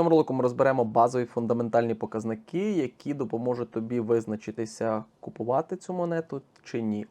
цьому ролику ми розберемо базові фундаментальні показники, які допоможуть тобі визначитися, купувати цю монету чи ні.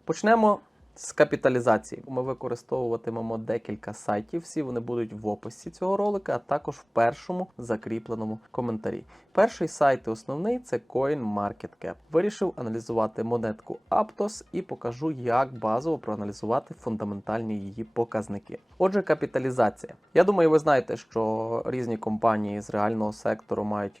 Почнемо з капіталізації. Ми використовуватимемо декілька сайтів. Всі вони будуть в описі цього ролика, а також в першому закріпленому коментарі. Перший сайт і основний це CoinMarketCap. Вирішив аналізувати монетку Aptos і покажу, як базово проаналізувати фундаментальні її показники. Отже, капіталізація. Я думаю, ви знаєте, що різні компанії з реального сектору мають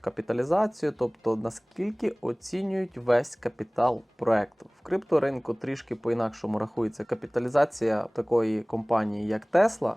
капіталізацію, тобто наскільки оцінюють весь капітал проекту. В крипторинку трішки по-інакшому рахується капіталізація такої компанії, як Tesla,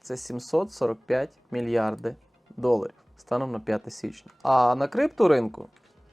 це 745 мільярди доларів станом на 5 січня. А на крипторинку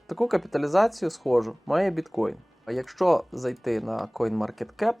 таку капіталізацію схожу має біткоін. А якщо зайти на CoinMarketCap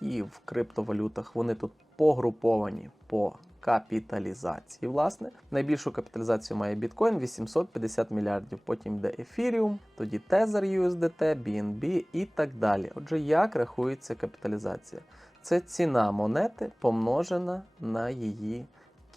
і в криптовалютах вони тут погруповані по капіталізації, власне, найбільшу капіталізацію має біткоін 850 мільярдів. Потім йде Ethereum, тоді Tether USDT, BNB і так далі. Отже, як рахується капіталізація? Це ціна монети помножена на її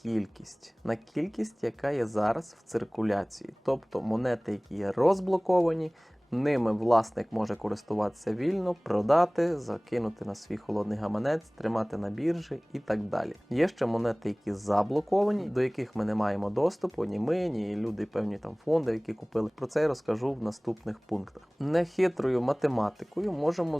кількість, на кількість, яка є зараз в циркуляції. Тобто монети, які є розблоковані, ними власник може користуватися вільно, продати, закинути на свій холодний гаманець, тримати на біржі і так далі. Є ще монети, які заблоковані, до яких ми не маємо доступу, ні ми, ні люди, певні там фонди, які купили. Про це я розкажу в наступних пунктах. Нехитрою математикою можемо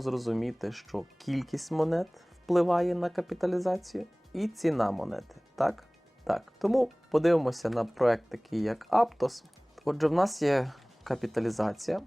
зрозуміти, що кількість монет впливає на капіталізацію і ціна монети. Так? Так. Тому подивимося на проект такий, як Aptos. Отже, в нас є капіталізація.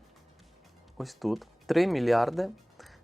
Ось тут 3 мільярди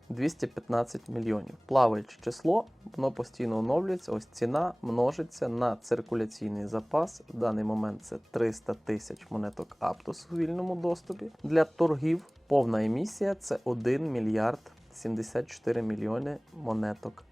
215 мільйонів. Плаваюче число, воно постійно оновлюється. Ось ціна множиться на циркуляційний запас. В даний момент це 300 тисяч монеток Aptos у вільному доступі. Для торгів повна емісія це 1 мільярд 74 мільйони монеток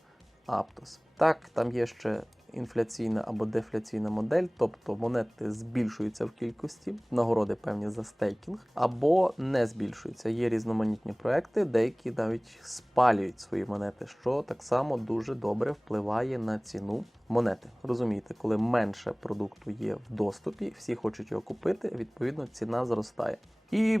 Aptos. Так, там є ще інфляційна або дефляційна модель, тобто монети збільшуються в кількості, нагороди певні за стейкінг, або не збільшуються. Є різноманітні проекти, деякі навіть спалюють свої монети, що так само дуже добре впливає на ціну монети. Розумієте, коли менше продукту є в доступі, всі хочуть його купити, відповідно ціна зростає. І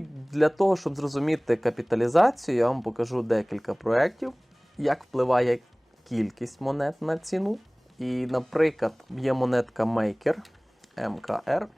для того, щоб зрозуміти капіталізацію, я вам покажу декілька проєктів, як впливає кількість монет на ціну. І, наприклад, є монетка Maker МКР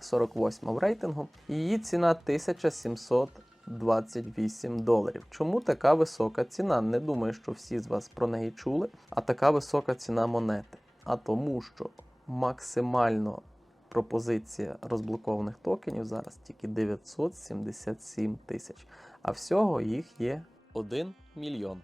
48 в рейтингу. Її ціна 1728 доларів. Чому така висока ціна? Не думаю, що всі з вас про неї чули. А така висока ціна монети. А тому, що максимально пропозиція розблокованих токенів зараз тільки 977 тисяч. А всього їх є 1 мільйон.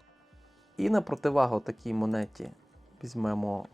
І на противагу такій монеті візьмемо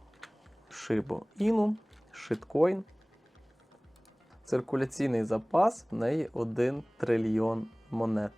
шибу Іну, шиткоін. Циркуляційний запас в неї 1 трильйон монет.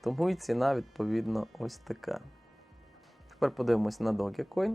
Тому і ціна, відповідно, ось така. Тепер подивимось на Dogecoin.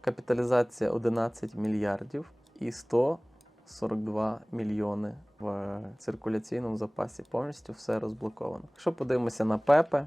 Капіталізація 11 мільярдів і 142 мільйони в циркуляційному запасі. Повністю все розблоковано. Якщо подивимося на Pepe,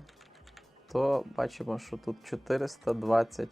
то бачимо, що тут 420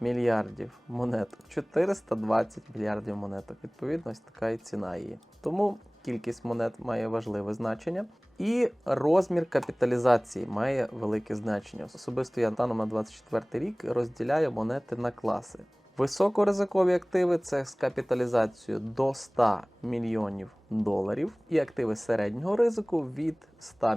мільярдів монеток. 420 мільярдів монеток. Відповідно, ось така і ціна її. Тому кількість монет має важливе значення. І розмір капіталізації має велике значення. Особисто я станом на 24 рік розділяю монети на класи. Високоризикові активи це з капіталізацією до 100 мільйонів доларів, і активи середнього ризику від 100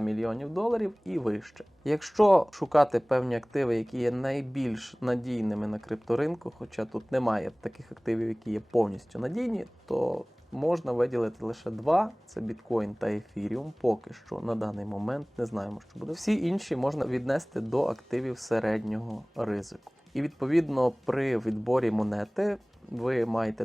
мільйонів доларів і вище. Якщо шукати певні активи, які є найбільш надійними на крипторинку, хоча тут немає таких активів, які є повністю надійні, то можна виділити лише два: це біткоін та ефіріум. Поки що на даний момент не знаємо, що буде. Всі інші можна віднести до активів середнього ризику. І відповідно при відборі монети ви маєте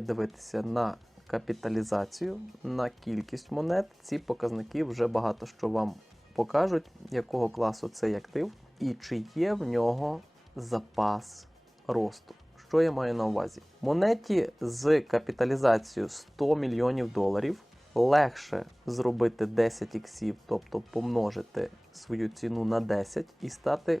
дивитися на капіталізацію, на кількість монет. Ці показники вже багато що вам покажуть, якого класу цей актив і чи є в нього запас росту. Що я маю на увазі? Монеті з капіталізацією 100 мільйонів доларів легше зробити 10 іксів, тобто помножити свою ціну на 10 і стати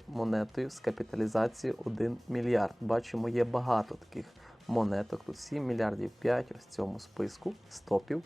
монетою з капіталізацією 1 мільярд. Бачимо, є багато таких монеток. Тут 7 мільярдів 5 ось в цьому списку стопів.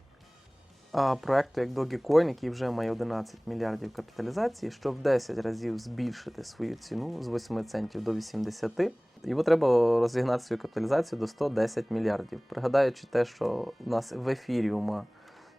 А проекту як Dogecoin, який вже має 11 мільярдів капіталізації, щоб в 10 разів збільшити свою ціну з 8 центів до 80, йому треба розігнати свою капіталізацію до 110 мільярдів. Пригадаючи те, що у нас в ефіріума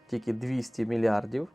тільки 200 мільярдів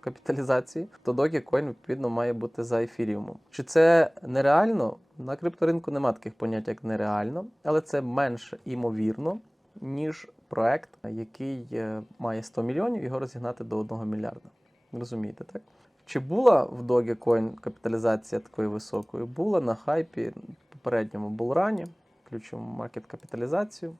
капіталізації, то Dogecoin, відповідно, має бути за ефіріумом. Чи це нереально? На крипторинку нема таких понять, як нереально, але це менш імовірно, ніж проект, який е, має 100 мільйонів, його розігнати до 1 мільярда. Розумієте, так? Чи була в Dogecoin капіталізація такою високою? Була на хайпі попередньому булрані, включимо маркет капіталізацію.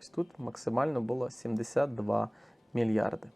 Ось тут максимально було 72 мільярди.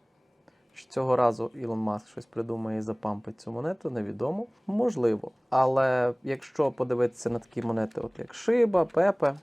Цього разу Ілон Маск щось придумає і запампить цю монету, невідомо. Можливо. Але якщо подивитися на такі монети, от як Шиба, Пепе,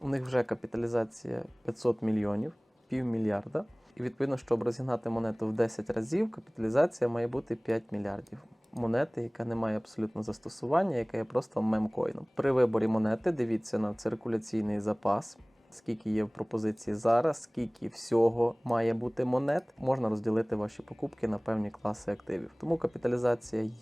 у них вже капіталізація 500 мільйонів, півмільярда. І відповідно, щоб розігнати монету в 10 разів, капіталізація має бути 5 мільярдів. Монети, яка не має абсолютно застосування, яка є просто мемкоїном. При виборі монети дивіться на циркуляційний запас, скільки є в пропозиції зараз, скільки всього має бути монет. Можна розділити ваші покупки на певні класи активів. Тому капіталізація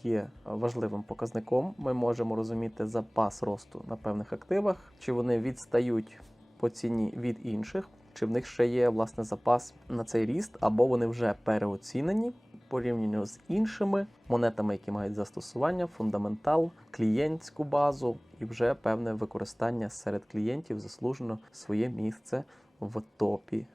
є важливим показником. Ми можемо розуміти запас росту на певних активах, чи вони відстають по ціні від інших, чи в них ще є власне запас на цей ріст, або вони вже переоцінені порівняно з іншими монетами, які мають застосування, фундаментал, клієнтську базу і вже певне використання серед клієнтів заслужено своє місце в топі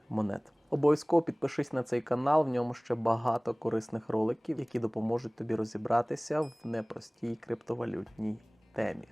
монет. Обов'язково підпишись на цей канал, в ньому ще багато корисних роликів, які допоможуть тобі розібратися в непростій криптовалютній темі.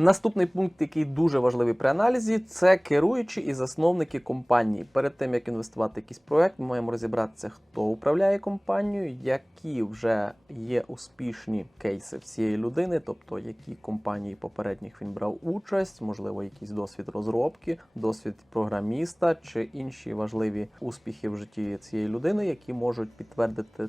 Наступний пункт, який дуже важливий при аналізі, це керуючі і засновники компанії. Перед тим як інвестувати в якийсь проект, ми маємо розібратися, хто управляє компанією, які вже є успішні кейси в цієї людини, тобто які компанії попередніх він брав участь, можливо, якийсь досвід розробки, досвід програміста чи інші важливі успіхи в житті цієї людини, які можуть підтвердити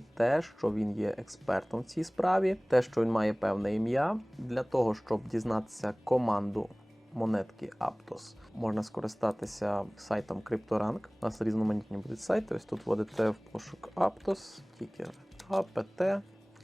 те, що він є експертом в цій справі, те, що він має певне ім'я для того, щоб дізнатися команду монетки Aptos. Можна скористатися сайтом CryptoRank. У нас різноманітні будуть сайти. Ось тут вводите в пошук Aptos, тікер APT.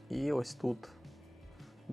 І ось тут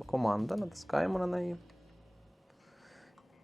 команда. Натискаємо на неї.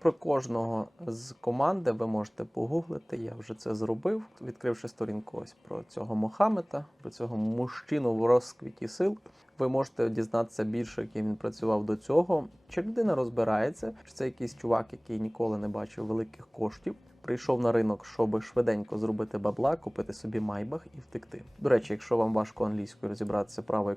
Про кожного з команди ви можете погуглити. Я вже це зробив, відкривши сторінку ось про цього Мохамета, про цього мужчину в розквіті сил. Ви можете дізнатися більше, яким він працював до цього. Чи людина розбирається, чи це якийсь чувак, який ніколи не бачив великих коштів. Прийшов на ринок, щоб швиденько зробити бабла, купити собі майбах і втекти. До речі, якщо вам важко англійською розібратися правою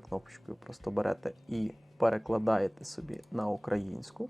кнопочкою, просто берете і перекладаєте собі на українську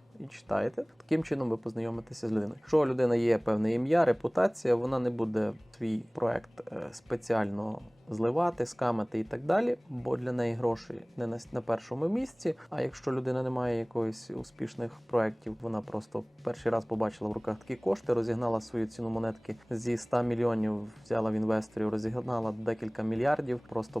і читаєте. Таким чином ви познайомитеся з людиною. Якщо у людини є певне ім'я, репутація, вона не буде свій проект е, спеціально зливати, скамати і так далі, бо для неї гроші не на, першому місці. А якщо людина не має якоїсь успішних проєктів, вона просто перший раз побачила в руках такі кошти, розігнала свою ціну монетки зі 100 мільйонів, взяла в інвесторів, розігнала декілька мільярдів, просто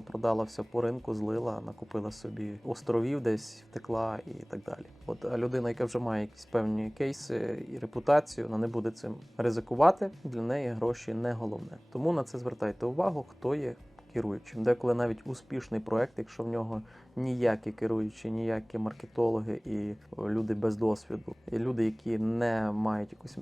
продала все по ринку, злила, накупила собі островів, десь втекла і так далі. От а людина, яка вже має якісь певні кейси і репутацію, вона не буде цим ризикувати. Для неї гроші не головне. Тому на це звертайте увагу, хто є керуючим. Деколи навіть успішний проект, якщо в нього ніякі керуючі, ніякі маркетологи і люди без досвіду, і люди, які не мають якусь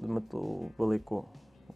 мету велику.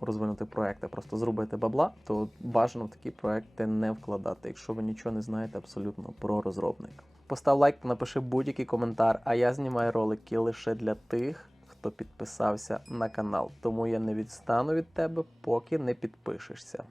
Розвинути проект, а просто зробити бабла, то бажано в такі проекти не вкладати, якщо ви нічого не знаєте абсолютно про розробника. Постав лайк та напиши будь-який коментар, а я знімаю ролики лише для тих, хто підписався на канал. Тому я не відстану від тебе, поки не підпишешся.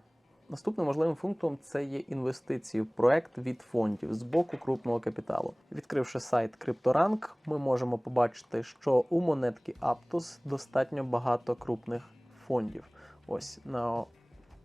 Наступним важливим пунктом це є інвестиції в проект від фондів з боку крупного капіталу. Відкривши сайт CryptoRank, ми можемо побачити, що у монетки Aptos достатньо багато крупних фондів. Ось на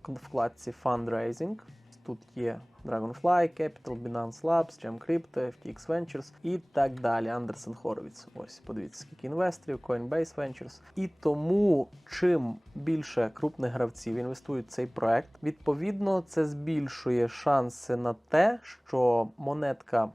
вкладці Fundraising. Тут є Dragonfly, Capital, Binance Labs, Gem Crypto, FTX Ventures і так далі. Anderson Horowitz. Ось, подивіться, скільки інвесторів, Coinbase Ventures. І тому, чим більше крупних гравців інвестують в цей проект, відповідно, це збільшує шанси на те, що монетка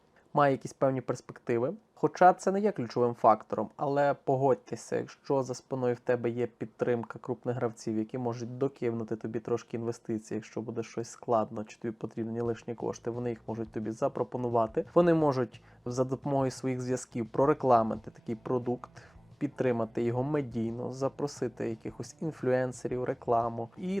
має якісь певні перспективи. Хоча це не є ключовим фактором, але погодьтеся, якщо за спиною в тебе є підтримка крупних гравців, які можуть докинути тобі трошки інвестицій, якщо буде щось складно, чи тобі потрібні лишні кошти, вони їх можуть тобі запропонувати. Вони можуть за допомогою своїх зв'язків прорекламити такий продукт. Підтримати його медійно, запросити якихось інфлюенсерів, рекламу і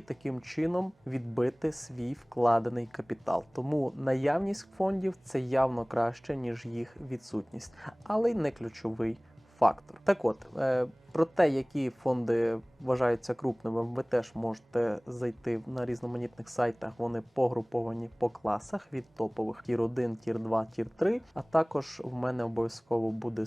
таким чином відбити свій вкладений капітал. Тому наявність фондів це явно краще ніж їх відсутність, але й не ключовий фактор. Так от е, про те, які фонди вважаються крупними, ви теж можете зайти на різноманітних сайтах. Вони погруповані по класах від топових тір 1, тір 2, тір 3. А також в мене обов'язково буде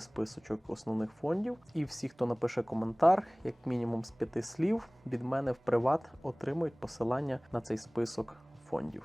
списочок основних фондів. І всі, хто напише коментар, як мінімум з п'яти слів, від мене в приват отримують посилання на цей список фондів.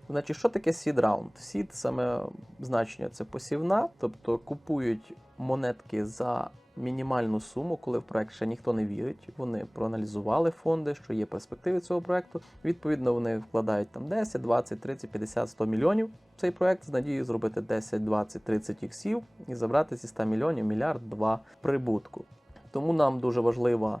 Значить, що таке seed round? Seed саме значення це посівна, тобто купують монетки за мінімальну суму, коли в проект ще ніхто не вірить. Вони проаналізували фонди, що є перспективи цього проекту. Відповідно, вони вкладають там 10, 20, 30, 50, 100 мільйонів цей проект з надією зробити 10, 20, 30 іксів і забрати зі 100 мільйонів мільярд два прибутку. Тому нам дуже важлива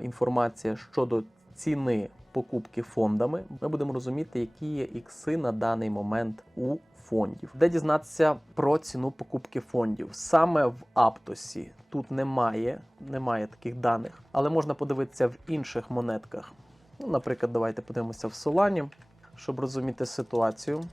інформація щодо ціни покупки фондами. Ми будемо розуміти, які є ікси на даний момент у фондів. Де дізнатися про ціну покупки фондів саме в Аптосі. Тут немає, немає таких даних, але можна подивитися в інших монетках. Ну, наприклад, давайте подивимося в Solana, щоб розуміти ситуацію,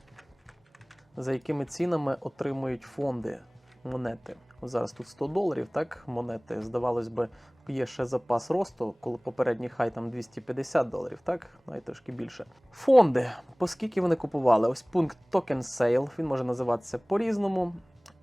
за якими цінами отримують фонди монети. Зараз тут 100 доларів, так, монети. Здавалось би, є ще запас росту, коли попередній хай там 250 доларів, так? Навіть трошки більше. Фонди, по скільки вони купували? Ось пункт Token Sale, він може називатися по-різному.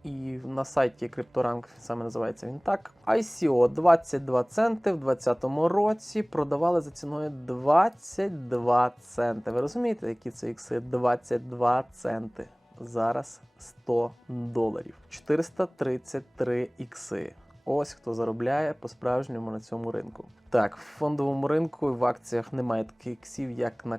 І на сайті CryptoRank саме називається він так. ICO 22 центи в 2020 році продавали за ціною 22 центи. Ви розумієте, які це ікси? 22 центи. Зараз 100 доларів. 433 ікси. Ось хто заробляє по-справжньому на цьому ринку. Так, в фондовому ринку і в акціях немає таких іксів, як на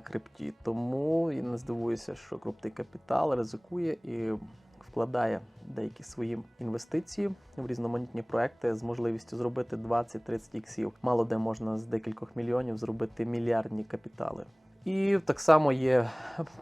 крипті. Тому я не здивуюся, що крупний капітал ризикує і вкладає деякі свої інвестиції в різноманітні проекти з можливістю зробити 20-30 іксів. Мало де можна з декількох мільйонів зробити мільярдні капітали. І так само є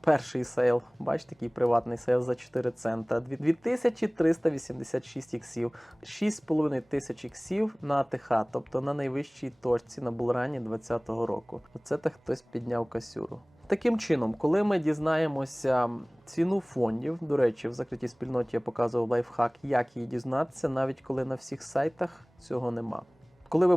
перший сейл. Бачите, такий приватний сейл за 4 цента. 2386 іксів, 6,5 тисяч іксів на АТХ, тобто на найвищій точці на булрані 2020 року. Оце так хтось підняв касюру. Таким чином, коли ми дізнаємося ціну фондів, до речі, в закритій спільноті я показував лайфхак, як її дізнатися, навіть коли на всіх сайтах цього нема. Коли ви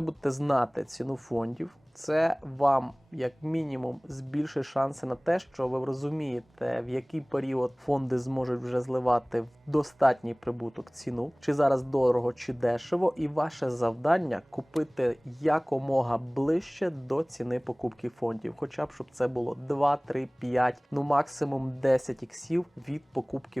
будете знати ціну фондів, це вам як мінімум збільшить шанси на те, що ви розумієте, в який період фонди зможуть вже зливати в достатній прибуток ціну, чи зараз дорого, чи дешево, і ваше завдання купити якомога ближче до ціни покупки фондів, хоча б щоб це було 2, 3, 5, ну максимум 10 іксів від покупки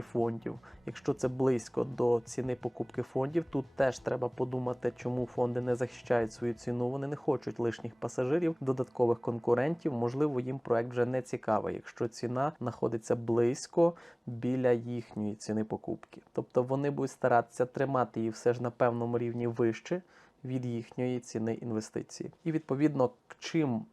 фондів. Якщо це близько до ціни покупки фондів, тут теж треба подумати, чому фонди не захищають свою ціну. Вони не хочуть лишніх пасажирів, додаткових конкурентів. Можливо, їм проект вже не цікавий, якщо ціна знаходиться близько біля їхньої ціни покупки. Тобто вони будуть старатися тримати її все ж на певному рівні вище. Від їхньої ціни інвестиції, і відповідно, чим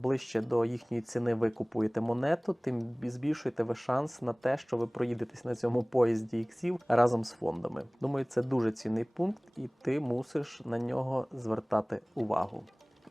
ближче до їхньої ціни ви купуєте монету, тим збільшуєте ви шанс на те, що ви проїдетесь на цьому поїзді іксів разом з фондами. Думаю, це дуже цінний пункт, і ти мусиш на нього звертати увагу.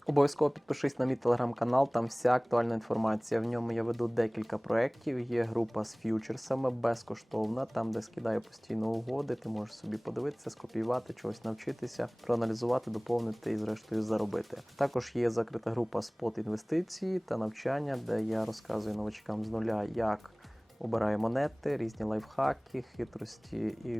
Обов'язково підпишись на мій телеграм-канал, там вся актуальна інформація. В ньому я веду декілька проєктів. Є група з ф'ючерсами безкоштовна, там де скидаю постійно угоди. Ти можеш собі подивитися, скопіювати, чогось навчитися, проаналізувати, доповнити і зрештою заробити. Також є закрита група спот інвестиції та навчання, де я розказую новачкам з нуля, як обираю монети, різні лайфхаки, хитрості і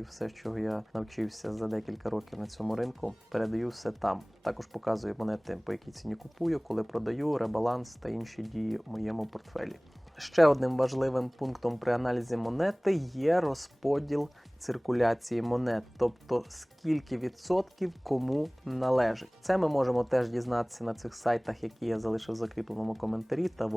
все, чого я навчився за декілька років на цьому ринку, передаю все там. Також показую монети, по якій ціні купую, коли продаю, ребаланс та інші дії в моєму портфелі. Ще одним важливим пунктом при аналізі монети є розподіл циркуляції монет, тобто скільки відсотків кому належить. Це ми можемо теж дізнатися на цих сайтах, які я залишив в закріпленому коментарі та в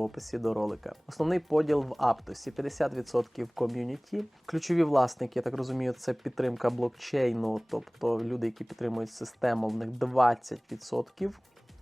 описі до ролика. Основний поділ в Аптосі 50% ком'юніті. Ключові власники, я так розумію, це підтримка блокчейну, тобто люди, які підтримують систему, в них 20%.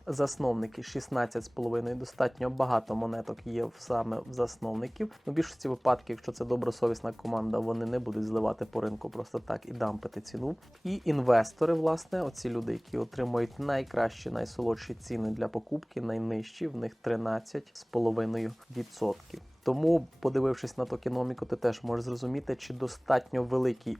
Засновники 16,5. Достатньо багато монеток є саме в засновників. У більшості випадків, якщо це добросовісна команда, вони не будуть зливати по ринку просто так і дампити ціну. І інвестори, власне, оці люди, які отримують найкращі, найсолодші ціни для покупки, найнижчі, в них 13,5%. Тому, подивившись на токеноміку, ти теж можеш зрозуміти, чи достатньо великий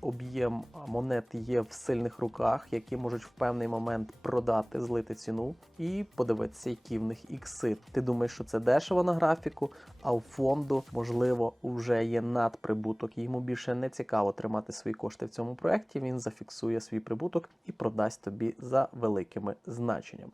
об'єм монет є в сильних руках, які можуть в певний момент продати, злити ціну, і подивитися, які в них ікси. Ти думаєш, що це дешево на графіку, а у фонду, можливо, вже є надприбуток, і йому більше не цікаво тримати свої кошти в цьому проєкті. Він зафіксує свій прибуток і продасть тобі за великими значеннями.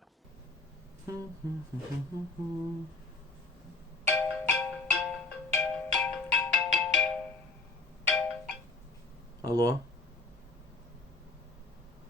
Алло.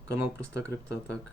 Канал Проста Крипта, так.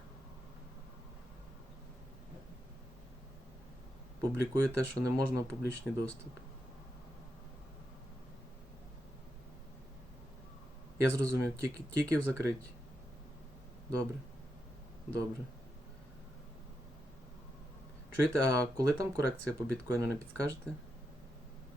Публікує те, що не можна в публічний доступ. Я зрозумів, тільки, тільки в закритті. Добре. Добре. Чуєте, а коли там корекція по біткоїну не підскажете?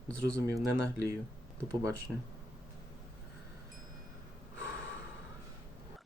Зрозумів, не наглію. До побачення.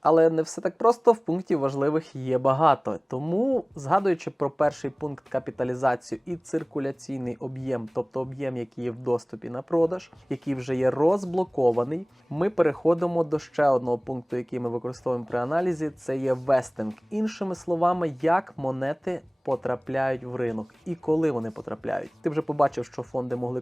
Але не все так просто. В пунктів важливих є багато. Тому, згадуючи про перший пункт капіталізацію і циркуляційний об'єм, тобто об'єм, який є в доступі на продаж, який вже є розблокований, ми переходимо до ще одного пункту, який ми використовуємо при аналізі. Це є вестинг. Іншими словами, як монети. Потрапляють в ринок і коли вони потрапляють. Ти вже побачив, що фонди могли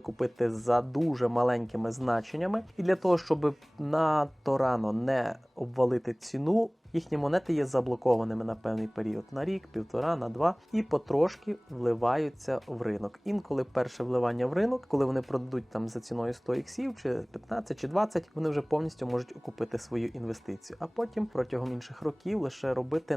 купити за дуже маленькими значеннями, і для того, щоб надто рано не обвалити ціну, їхні монети є заблокованими на певний період на рік, півтора, на два, і потрошки вливаються в ринок. Інколи перше вливання в ринок, коли вони продадуть там за ціною 100 іксів, чи 15, чи 20, вони вже повністю можуть окупити свою інвестицію, а потім протягом інших років лише робити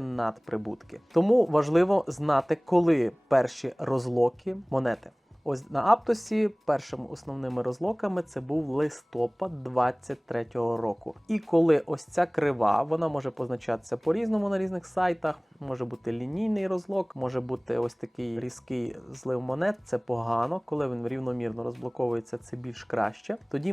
надприбутки. Тому важливо знати, коли перші розлоки монети. Ось на Аптосі першими основними розлоками це був листопад 23-го року. І коли ось ця крива, вона може позначатися по-різному на різних сайтах. Може бути лінійний розлок, може бути ось такий різкий злив монет. Це погано. Коли він рівномірно розблоковується, це більш краще. Тоді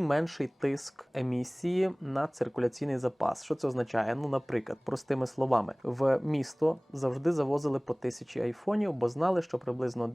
менший тиск емісії на циркуляційний запас. Що це означає? Ну, наприклад, простими словами, в місто завжди завозили по тисячі айфонів, бо знали, що приблизно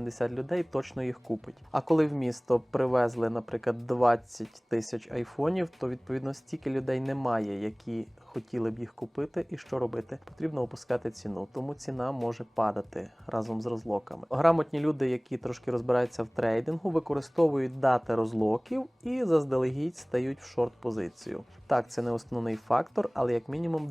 950-980 людей точно їх купить. А коли в місто привезли, наприклад, 20 тисяч айфонів, то відповідно стільки людей немає, які хотіли б їх купити, і що робити? Потрібно опускати ціну, тому ціна може падати разом з розлоками. Грамотні люди, які трошки розбираються в трейдингу, використовують дати розлоків і заздалегідь стають в шорт позицію. Так, це не основний фактор, але як мінімум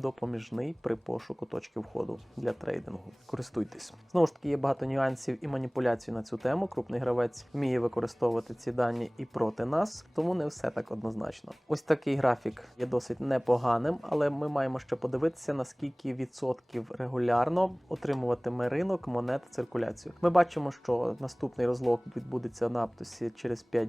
допоміжний при пошуку точки входу для трейдингу. Користуйтесь. Знову ж таки, є багато нюансів і маніпуляцій на цю тему. Крупний гравець вміє використовувати ці дані і проти нас, тому не все так однозначно. Ось такий графік є досить непоганим, але ми маємо ще подивитися, наскільки відсотків регулярно отримуватиме ринок монет циркуляцію. Ми бачимо, що наступний розлог відбудеться на Аптосі через 5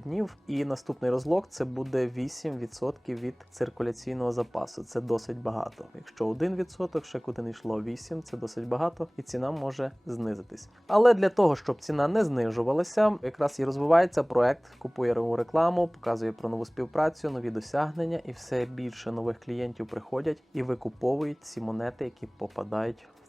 днів, і наступний розлог це буде 8% від циркуляційного запасу. Це досить багато. Якщо 1%, ще куди не йшло 8, це досить багато, і ціна може знизитись. Але для того, щоб ціна не знижувалася, якраз і розвивається проект, купує рекламу, показує про нову співпрацю, нові досягнення, і все більше нових клієнтів приходять і викуповують ці монети, які попадають в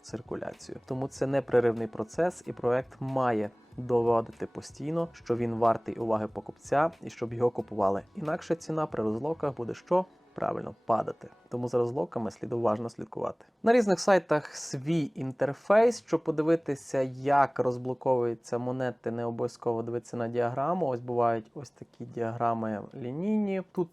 циркуляцію. Тому це непреривний процес, і проект має доводити постійно, що він вартий уваги покупця і щоб його купували. Інакше ціна при розлоках буде що? Правильно падати. Тому за розлоками слід уважно слідкувати. На різних сайтах свій інтерфейс, щоб подивитися, як розблоковуються монети, не обов'язково дивитися на діаграму. Ось бувають ось такі діаграми лінійні. Тут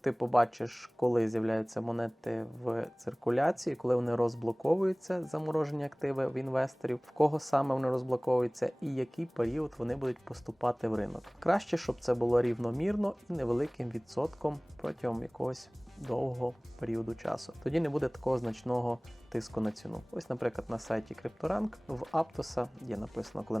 ти побачиш, коли з'являються монети в циркуляції, коли вони розблоковуються, заморожені активи в інвесторів, в кого саме вони розблоковуються і який період вони будуть поступати в ринок. Краще, щоб це було рівномірно і невеликим відсотком протягом якогось довгого періоду часу. Тоді не буде такого значного тиску на ціну. Ось, наприклад, на сайті CryptoRank в Aptos є написано, коли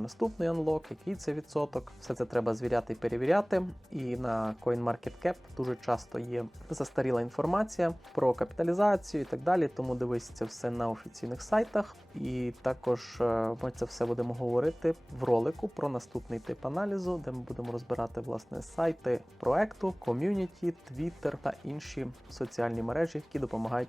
наступний анлок, який це відсоток. Все це треба звіряти і перевіряти. І на CoinMarketCap дуже часто є застаріла інформація про капіталізацію і так далі. Тому дивись це все на офіційних сайтах. І також е, ми це все будемо говорити в ролику про наступний тип аналізу, де ми будемо розбирати власне сайти проекту, ком'юніті, Twitter та інші соціальні мережі, які допомагають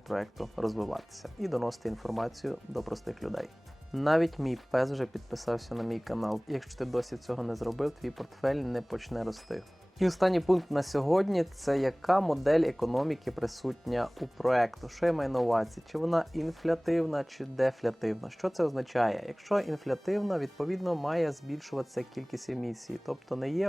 проекту розвиватися і доносити інформацію до простих людей. Навіть мій пес вже підписався на мій канал. Якщо ти досі цього не зробив, твій портфель не почне рости. І останній пункт на сьогодні це яка модель економіки присутня у проекту. Що я маю на увазі? Чи вона інфлятивна чи дефлятивна? Що це означає? Якщо інфлятивна, відповідно має збільшуватися кількість емісій, тобто не є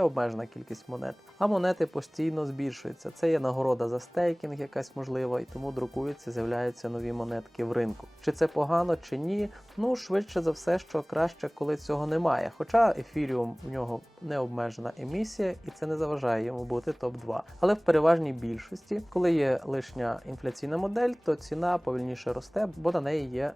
обмежена кількість монет, а монети постійно збільшуються. Це є нагорода за стейкінг, якась можлива, і тому друкуються, з'являються нові монетки в ринку. Чи це погано, чи ні? Ну швидше за все, що краще, коли цього немає. Хоча ефіріум в нього не обмежена емісія, і це не заважає йому бути топ-2. Але в переважній більшості, коли є лишня інфляційна модель, то ціна повільніше росте, бо на неї є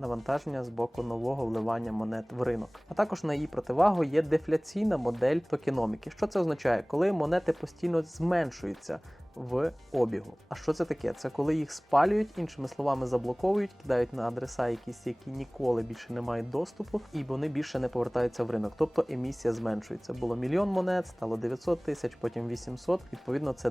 навантаження з боку нового вливання монет в ринок. А також на її противагу є дефляційна модель токеноміки. Що це означає? Коли монети постійно зменшуються в обігу. А що це таке? Це коли їх спалюють, іншими словами, заблоковують, кидають на адреса, якісь, які ніколи більше не мають доступу, і вони більше не повертаються в ринок. Тобто емісія зменшується. Було мільйон монет, стало 900 тисяч, потім 800. Відповідно, це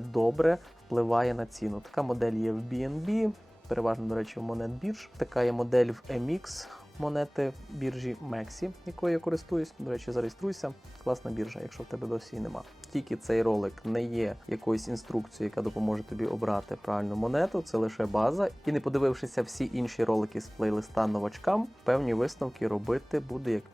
добре впливає на ціну. Така модель є в BNB, переважно, до речі, в монет бірж. Така є модель в MX. Монети біржі Мексі, якою я користуюсь. До речі, зареєструйся. Класна біржа, якщо в тебе досі нема. Тільки цей ролик не є якоюсь інструкцією, яка допоможе тобі обрати правильну монету. Це лише база. І не подивившися всі інші ролики з плейлиста новачкам, певні висновки робити буде як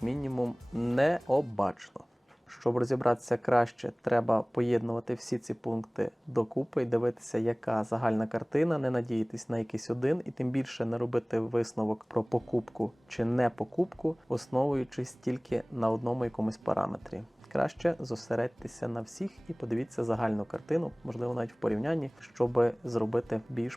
мінімум необачно. Щоб розібратися краще, треба поєднувати всі ці пункти докупи і дивитися, яка загальна картина, не надіятись на якийсь один, і тим більше не робити висновок про покупку чи не покупку, основуючись тільки на одному якомусь параметрі. Краще зосередьтеся на всіх і подивіться загальну картину, можливо, навіть в порівнянні, щоб зробити більш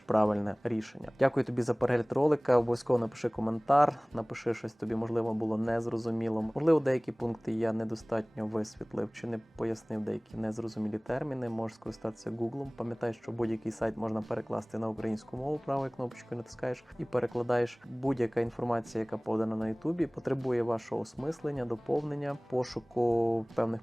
правильне рішення. Дякую тобі за перегляд ролика. Обов'язково напиши коментар, напиши щось тобі, можливо, було незрозуміло. Можливо, деякі пункти я недостатньо висвітлив чи не пояснив деякі незрозумілі терміни. Можеш скористатися Google. Пам'ятай, що будь-який сайт можна перекласти на українську мову правою кнопочкою натискаєш і перекладаєш будь-яка інформація, яка подана на Ютубі, потребує вашого осмислення, доповнення, пошуку певних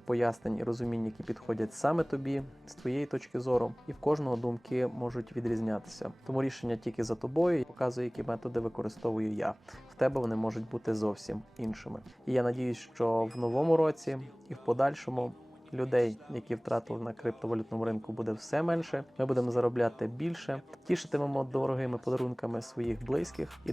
пояснень і розумінь, які підходять саме тобі з твоєї точки зору, і в кожного думки можуть відрізнятися. Тому рішення тільки за тобою показує, які методи використовую я. В тебе вони можуть бути зовсім іншими. І я надіюсь, що в новому році і в подальшому. Людей, які втратили на криптовалютному ринку, буде все менше. Ми будемо заробляти більше, тішитимемо дорогими подарунками своїх близьких і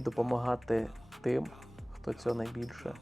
допомагати тим, хто цього найбільше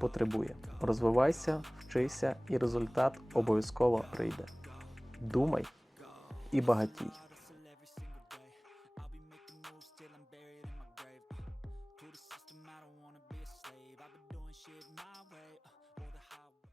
потребує. Розвивайся, вчися, і результат обов'язково прийде. Думай і багатій.